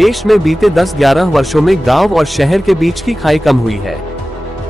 देश में बीते 10-11 वर्षों में गाँव और शहर के बीच की खाई कम हुई है।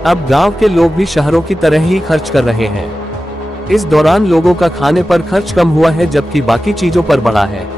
अब गाँव के लोग भी शहरों की तरह ही खर्च कर रहे हैं। इस दौरान लोगों का खाने पर खर्च कम हुआ है, जबकि बाकी चीज़ों पर बढ़ा है।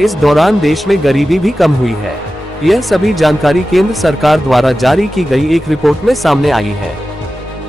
इस दौरान देश में गरीबी भी कम हुई है। यह सभी जानकारी केंद्र सरकार द्वारा जारी की गई एक रिपोर्ट में सामने आई है।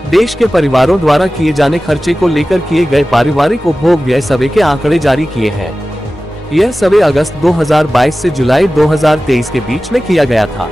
देश के परिवारों द्वारा किए जाने खर्चे को लेकर किए गए पारिवारिक उपभोग व्यय सवे के आंकड़े जारी किए हैं। यह सवे अगस्त 2022 से जुलाई 2023 के बीच में किया गया था।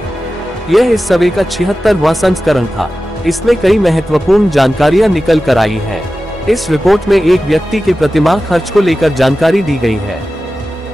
यह इस सवे का छिहत्तरवा संस्करण था। इसमें कई महत्वपूर्ण जानकारियाँ निकल कर आई हैं। इस रिपोर्ट में एक व्यक्ति के प्रतिमाह खर्च को लेकर जानकारी दी गई है।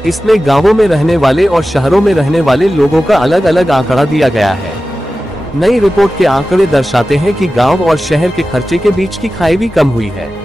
इसमें गाँवों में रहने वाले और शहरों में रहने वाले लोगों का अलग अलग आंकड़ा दिया गया है। नई रिपोर्ट के आंकड़े दर्शाते हैं कि गाँव और शहर के खर्चे के बीच की खाई भी कम हुई है।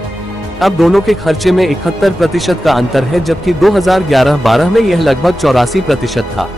अब दोनों के खर्चे में इकहत्तर प्रतिशत का अंतर है, जबकि 2011-12 में यह लगभग चौरासी प्रतिशत था।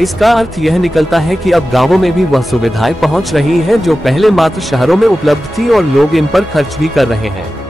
इसका अर्थ यह निकलता है कि अब गाँवों में भी वह सुविधाएँ पहुँच रही हैं, जो पहले मात्र शहरों में उपलब्ध थी और लोग इन पर खर्च भी कर रहे हैं।